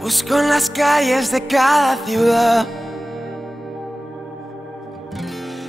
Busco en las calles de cada ciudad.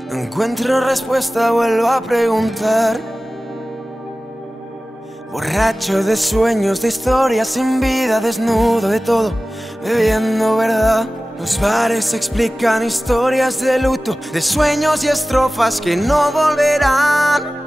No encuentro respuesta, vuelvo a preguntar. Borracho de sueños, de historias sin vida, desnudo de todo, bebiendo verdad. Los bares explican historias de luto, de sueños y estrofas que no volverán.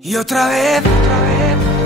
Y otra vez, otra vez,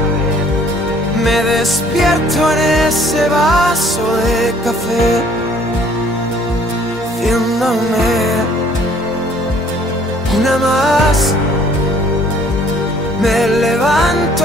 me despierto en ese vaso de café, haciéndome una más. Me levanto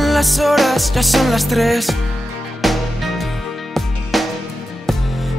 las horas, ya son las tres.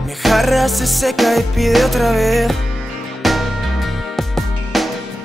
Mi jarra se seca y pide otra vez.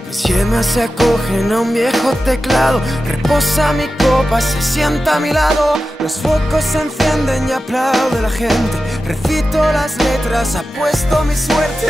Mis yemas se acogen a un viejo teclado. Reposa mi copa, se sienta a mi lado. Los focos se encienden y aplaude la gente. Recito las letras, apuesto mi suerte.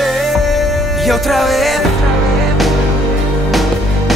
Y otra vez.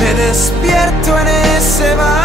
Me despierto en ese de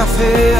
café,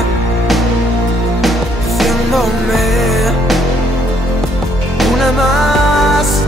una más.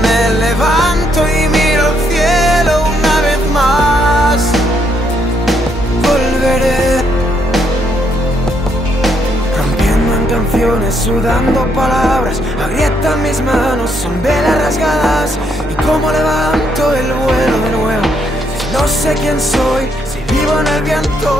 Me levanto y miro al cielo una vez más. Volveré. Rompiendo en canciones, sudando palabras, agrietan mis manos, son velas rasgadas. Y como levanto el vuelo de nuevo, no sé quién soy, vivo en el viento.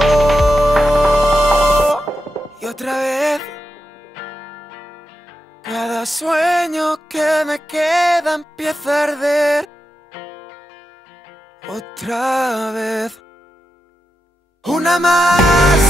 Y otra vez, cada sueño que me queda empieza a arder. Otra vez, una más.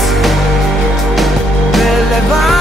Me levanto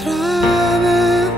otra vez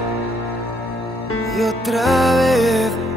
y otra vez